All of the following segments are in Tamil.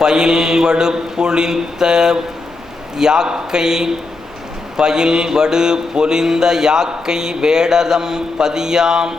பயில்வடு பொழிந்த யாக்கை பயில்வடு பொலிந்த யாக்கை வேடதம் பதியாம்.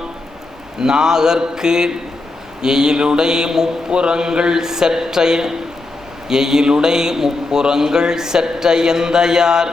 நாகர்க்கு எயிலுடை முப்புறங்கள் செற்றை எயிலுடை முப்புறங்கள் செற்ற எந்தையார்.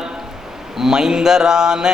மைந்தரான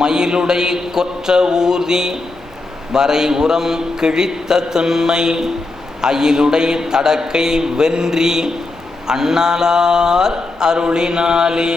மயிலுடை கொற்ற ஊர்தி வரை உரம் கிழித்த திண்மை அயிலுடை தடக்கை வென்றி அண்ணலார் அருளினாலே.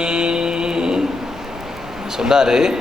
சொல்கிறாரு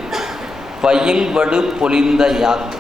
பயில்படு பொழிந்த யாக்.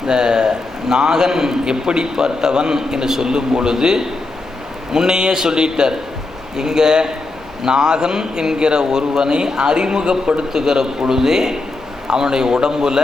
இந்த நாகன் எப்படிப்பட்டவன் என்று சொல்லும் பொழுது முன்னையே சொல்லிட்டார் இங்கே நாகன் என்கிற ஒருவனை அறிமுகப்படுத்துகிற பொழுதே அவனுடைய உடம்புல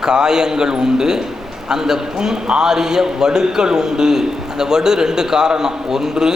காயங்கள் உண்டு அந்த புண் ஆரிய வடுக்கள் உண்டு. அந்த வடு ரெண்டு காரணம். ஒன்று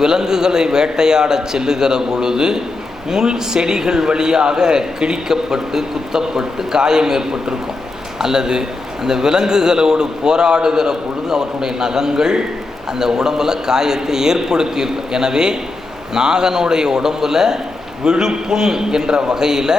விலங்குகளை வேட்டையாடச் செல்லுகிற பொழுது முள் செடிகள் வழியாக கிழிக்கப்பட்டு குத்தப்பட்டு காயம் ஏற்பட்டிருக்கும். அல்லது அந்த விலங்குகளோடு போராடுகிற பொழுது அவற்றுடைய நகங்கள் அந்த உடம்புல காயத்தை ஏற்படுத்தியிருக்கும். எனவே நாகனுடைய உடம்புல விழுப்புண் என்ற வகையில்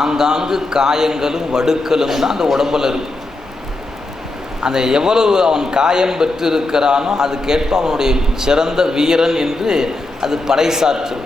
ஆங்காங்கு காயங்களும் வடுக்களும் தான் அந்த உடம்புல இருக்கும் அந்த எவ்வளவு அவன் காயம் பெற்றிருக்கிறானோ அதுக்கேற்ப அவனுடைய சிறந்த வீரன் என்று அது படைசாற்று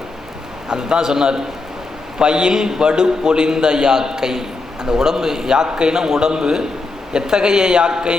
அதுதான் சொன்னார். பயில் வடு பொழிந்த யாக்கை. அந்த உடம்பு யாக்கைனா உடம்பு எத்தகைய யாக்கை?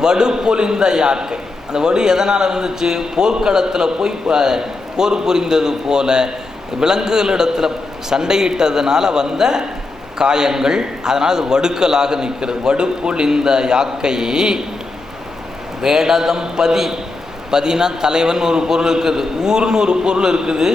வடு பொழிந்த யாக்கை. அந்த வடு எதனால் வந்துச்சு போர்க்களத்தில் போய் போர் புரிந்தது போல விலங்குகளிடத்தில் சண்டையிட்டதுனால வந்த காயங்கள் அதனால் அது வடுக்கலாக நிற்கிறது. வடுப்புள் இந்த யாக்கை வேடதம் பதி. பதினா தலைவன் ஒரு பொருள் இருக்குது. ஊர்னு ஒரு பொருள் இருக்குது.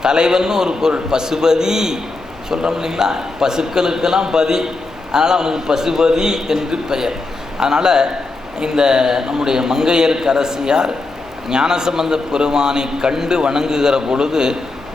தலைவன் ஒரு பொருள். பசுபதி. சொல்கிறோம் இல்லைங்களா? பசுக்களுக்கெல்லாம் பதி. அதனால் அவனுக்கு பசுபதி என்று பெயர். அதனால் இந்த நம்முடைய மங்கையர்க்கரசியார் ஞானசம்பந்த பெருமானை கண்டு வணங்குகிற பொழுது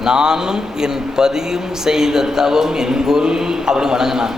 நானும் என் பதியும் செய்த தவம் என்கொல் அப்படின்னு வணங்கினாங்க.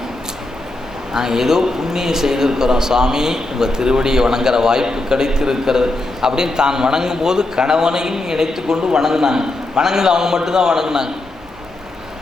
நாங்கள் ஏதோ புண்ணியம் செய்திருக்கிறோம் சுவாமி உங்கள் திருவடியை வணங்குற வாய்ப்பு கிடைத்திருக்கிறது அப்படின்னு தான் வணங்கும் போது கணவனையும் இணைத்து கொண்டு வணங்கினாங்க. வணங்குது அவங்க மட்டும்தான் வணங்கினாங்க.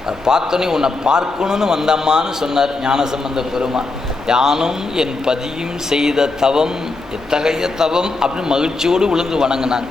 அதை பார்த்தோன்னே உன்னை பார்க்கணும்னு வந்தம்மான்னு சொன்னார் ஞானசம்பந்த பெருமான். யானும் என் பதியும் செய்த தவம் எத்தகைய தவம் அப்படின்னு மகிழ்ச்சியோடு விழுந்து வணங்கினாங்க.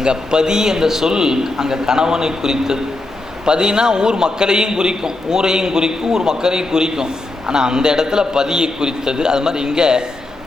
அங்கே பதி என்ற சொல் அங்கே கணவனை குறித்தது. பதினா ஊர் மக்களையும் குறிக்கும் ஊரையும் குறிக்கும் ஊர் மக்களையும் குறிக்கும். ஆனால் அந்த இடத்துல பதியை குறித்தது. அது மாதிரி இங்கே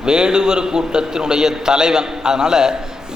வேடுவர் கூட்டத்தினுடைய தலைவன். அதனால்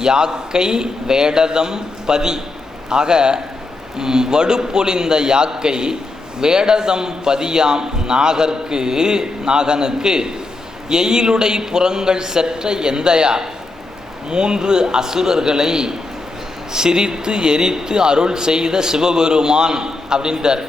யாக்கை வேடதம் பதி. ஆக வடுப்பொழிந்த யாக்கை வேடதம் பதியாம் நாகர்க்கு நாகனுக்கு எயிலுடை புறங்கள் செற்ற எந்தையார் மூன்று அசுரர்களை சிரித்து எரித்து அருள் செய்த சிவபெருமான் அப்படின்றார்.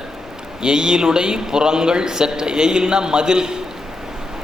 எயிலுடை புறங்கள் செற்ற எயில்னா மதில்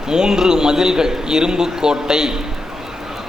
மூன்று மதில்கள் இரும்பு கோட்டை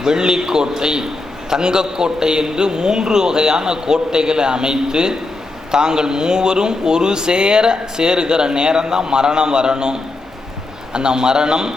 வெள்ளிக்கோட்டை தங்கக்கோட்டை என்று மூன்று வகையான கோட்டைகளை அமைத்து தாங்கள் மூவரும் ஒரு சேர சேருகிற நேரம்தான் மரணம் வரணும். அந்த மரணம்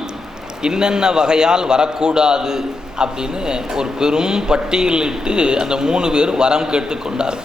இன்னென்ன வகையால் வரக்கூடாது? அப்படின்னு ஒரு பெரும் பட்டியலிட்டு அந்த மூணு பேர் வரம் கேட்டுக்கொண்டார்.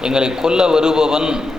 எங்களை கொல்ல வருபவன்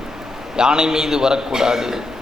யானை மீது வரக்கூடாது.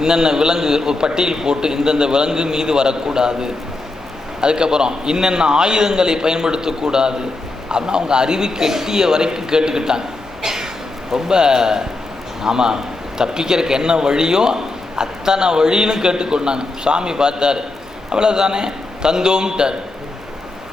இன்னென்ன விலங்கு ஒரு பட்டியல் போட்டு இந்தந்த விலங்கு மீது வரக்கூடாது. அதுக்கப்புறம் இன்னென்ன ஆயுதங்களை பயன்படுத்தக்கூடாது. அப்படின்னு அவங்க அறிவு கெட்டிய வரைக்கும் கேட்டுக்கிட்டாங்க. ரொம்ப ஆமாம் தப்பிக்கிறதுக்கு என்ன வழியோ அத்தனை வழியிலும் கேட்டுக்கொண்டாங்க. சுவாமி பார்த்தாரு. அவ்வளோதானே தந்தோம்ட்டார்.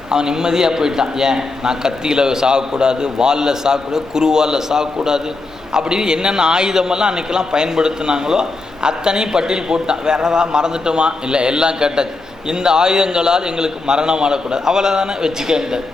அவன் நிம்மதியாக போயிட்டான். ஏன்? நான் கத்தியில் சாகக்கூடாது வாலில் சாகக்கூடாது குருவாலில் சாகக்கூடாது அப்படின்னு என்னென்ன ஆயுதமெல்லாம் அன்றைக்கெல்லாம் பயன்படுத்தினாங்களோ அத்தனையும் பட்டியல் போட்டான். வேற ஏதாவது மறந்துட்டோமா? இல்லை எல்லாம் கேட்டாச்சு. இந்த ஆயுதங்களால் எங்களுக்கு மரணம் ஆடக்கூடாது. தானே வச்சுக்கிட்டார்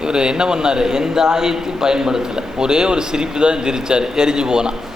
இவர் என்ன பண்ணார்? எந்த ஆயுதத்தையும் பயன்படுத்தலை. ஒரே ஒரு சிரிப்பு தான் சிரிச்சார் எரிஞ்சு போனான்.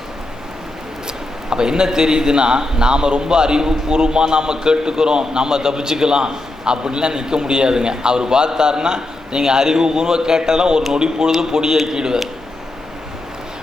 அப்போ என்ன தெரியுதுன்னா நாம் ரொம்ப அறிவுபூர்வமாக நாம் கேட்டுக்கிறோம் நம்ம தப்பிச்சுக்கலாம். அப்படின்லாம் நிற்க முடியாதுங்க. அவர் பார்த்தாருன்னா நீங்கள் அறிவுபூர்வம் கேட்டாலும் ஒரு நொடி பொழுது பொடியாக்கிடுவார்.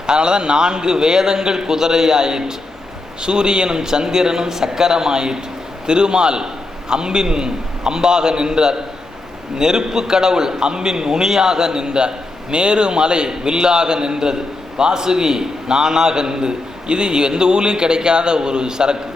அதனால தான் நான்கு வேதங்கள் குதிரையாயிற்று. சூரியனும் சந்திரனும் சக்கரமாயிற்று. திருமால் அம்பின் அம்பாக நின்றார். நெருப்பு கடவுள் அம்பின் உணியாக நின்றார். மேரு மலை வில்லாக நின்றது. வாசுகி நானாக நின்று இது எந்த ஊர்லேயும் கிடைக்காத ஒரு சரக்கு.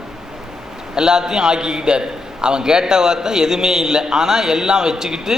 எல்லாத்தையும் ஆக்கிக்கிட்டார். அவன் கேட்ட வார்த்தை எதுவுமே இல்லை. ஆனால் எல்லாம் வச்சுக்கிட்டு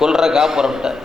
கொல்றக்கா புறப்பட்டார்.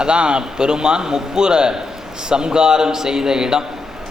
அதான் பெருமான் முப்புற சம்காரம் செய்த இடம்.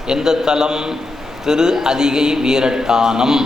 எந்த தலம்? திரு அதிகை வீரட்டானம்.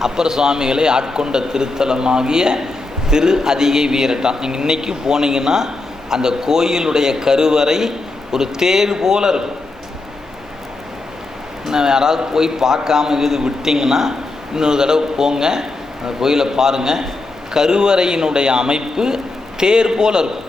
அப்பர் சுவாமிகளை ஆட்கொண்ட திருத்தலமாகிய திரு அதிகை வீரட்டான். நீங்கள் இன்றைக்கி போனீங்கன்னா அந்த கோயிலுடைய கருவறை ஒரு தேர் போல இருக்கும். இன்னும் யாராவது போய் பார்க்காம இது விட்டிங்கன்னா இன்னொரு தடவை போங்க. அந்த கோயிலை பாருங்கள் கருவறையினுடைய அமைப்பு தேர் போல் இருக்கும்.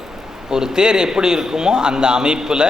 ஒரு தேர் எப்படி இருக்குமோ அந்த அமைப்பில்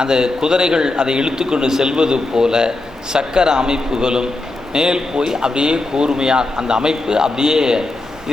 அந்த குதிரைகள் அதை இழுத்துக்கொண்டு செல்வது போல சக்கர அமைப்புகளும் மேல் போய் அப்படியே கூர்மையாக அந்த அமைப்பு அப்படியே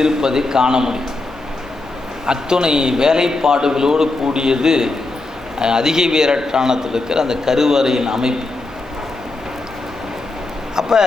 இருப்பதை காண முடியும். அத்துணை வேலைப்பாடுகளோடு கூடியது அதிக வீரட்டானத்தில் இருக்கிற அந்த கருவறையின் அமைப்பு. அப்போ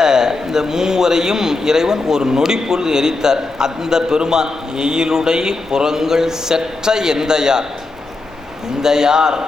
இந்த மூவரையும் இறைவன் ஒரு நொடிப்பொழுது எரித்தார். அந்த பெருமான் எயிலுடை புறங்கள் செற்ற எந்தையார். எந்தையார்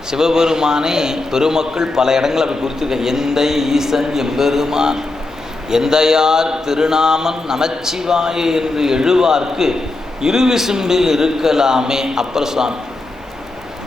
சிவபெருமானை பெருமக்கள் பல இடங்கள் அப்படி குறித்திருக்க எந்தை ஈசன் எம்பெருமான் எந்தையார் திருநாமன் நமச்சிவாயே என்று எழுவார்க்கு இருவிசும்பில் இருக்கலாமே அப்பர் சுவாமி.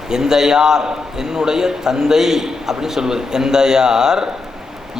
எந்தையார் என்னுடைய தந்தை அப்படின்னு சொல்வது. எந்தையார்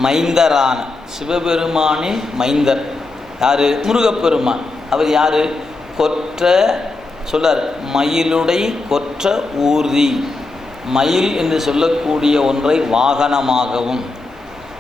மைந்தரான சிவபெருமானின் மைந்தர். யார்? முருகப்பெருமான். அவர் யார்? கொற்ற சொல்லார் மயிலுடை கொற்ற ஊர்தி. மயில் என்று சொல்லக்கூடிய ஒன்றை வாகனமாகவும்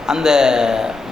அந்த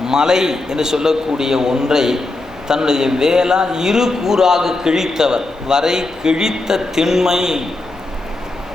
மலை என்று சொல்லக்கூடிய ஒன்றை தன்னுடைய வேளாண் இரு கூறாக கிழித்தவர். வரை கிழித்த திண்மை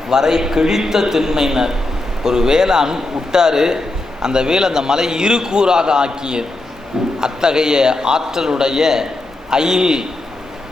வரை கிழித்த திண்மையினர். ஒரு வேளாண் விட்டாரு அந்த வேலை அந்த மலை இருக்கூறாக ஆக்கியது. அத்தகைய ஆற்றலுடைய அயில்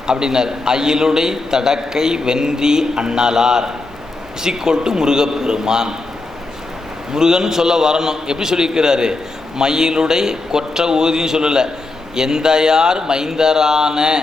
அப்படின்னார். அயிலுடை தடக்கை வென்றி அண்ணலார். இசிக்கொட்டு முருகப்பெருமான். முருகன் சொல்ல வரணும். எப்படி சொல்லியிருக்கிறாரு? மயிலுடை கொற்ற ஊதின்னு சொல்லலை. எந்த யார் மைந்தரான.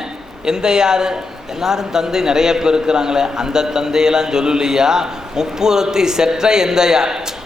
எந்த யார் எல்லாரும் தந்தை நிறைய பேர் இருக்கிறாங்களே. அந்த தந்தையெல்லாம் சொல்லலையா? முப்புறத்தை செற்ற எந்த யார்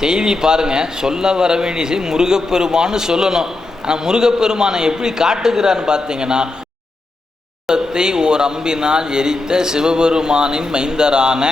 செய்தி பாருங்கள் சொல்ல வர வேண்டிய செய்தி முருகப்பெருமான்னு சொல்லணும். ஆனால் முருகப்பெருமானை எப்படி காட்டுகிறான்னு பார்த்தீங்கன்னா ஓர் அம்பினால் எரித்த சிவபெருமானின் மைந்தரான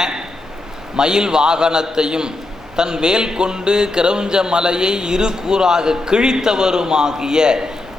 மயில் வாகனத்தையும் தன் வேல் கொண்டு கிரவுஞ்ச மலையை இரு கூறாக கிழித்தவருமாகிய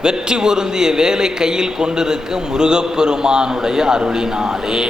வெற்றி பொருந்திய வேலை கையில் கொண்டிருக்க முருகப்பெருமானுடைய அருளினாலே.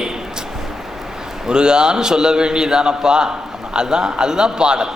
முருகான்னு சொல்ல வேண்டியதானப்பா. அதுதான் அதுதான் பாடல்.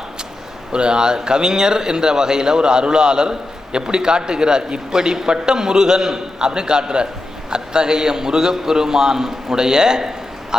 ஒரு கவிஞர் என்ற வகையில் ஒரு அருளாளர் எப்படி காட்டுகிறார்? இப்படிப்பட்ட முருகன் அப்படின்னு காட்டுறார். அத்தகைய முருகப்பெருமான் உடைய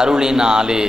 அருளினாலே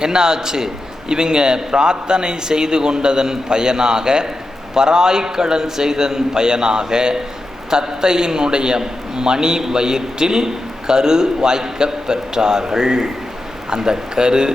என்ன ஆச்சு இவங்க பிரார்த்தனை செய்து கொண்டதன் பயனாக பராய்க்கடன் செய்ததன் பயனாக தத்தையினுடைய மணி வயிற்றில் கரு வாய்க்க பெற்றார்கள். அந்த கரு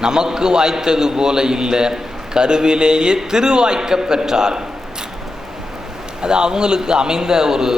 நமக்கு வாய்த்தது போல இல்லை. கருவிலேயே திருவாய்க்கப் பெற்றார். அது அவங்களுக்கு அமைந்த ஒரு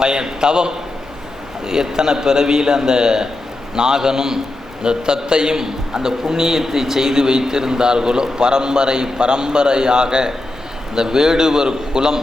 பயன் தவம். அது எத்தனை பிறவியில் அந்த நாகனும் இந்த தத்தையும் அந்த புண்ணியத்தை செய்து வைத்திருந்தார்களோ பரம்பரை பரம்பரையாக இந்த வேடுவர் குலம்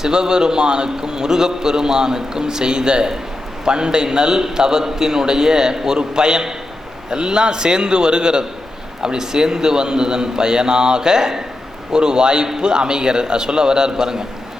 சிவபெருமானுக்கும் முருகப்பெருமானுக்கும் செய்த பண்டை நல் தவத்தினுடைய ஒரு பயன் எல்லாம் சேர்ந்து வருகிறது. அப்படி சேர்ந்து வந்ததன் பயனாக ஒரு வாய்ப்பு அமைகிறது. அது சொல்ல வர்றார் பாருங்கள்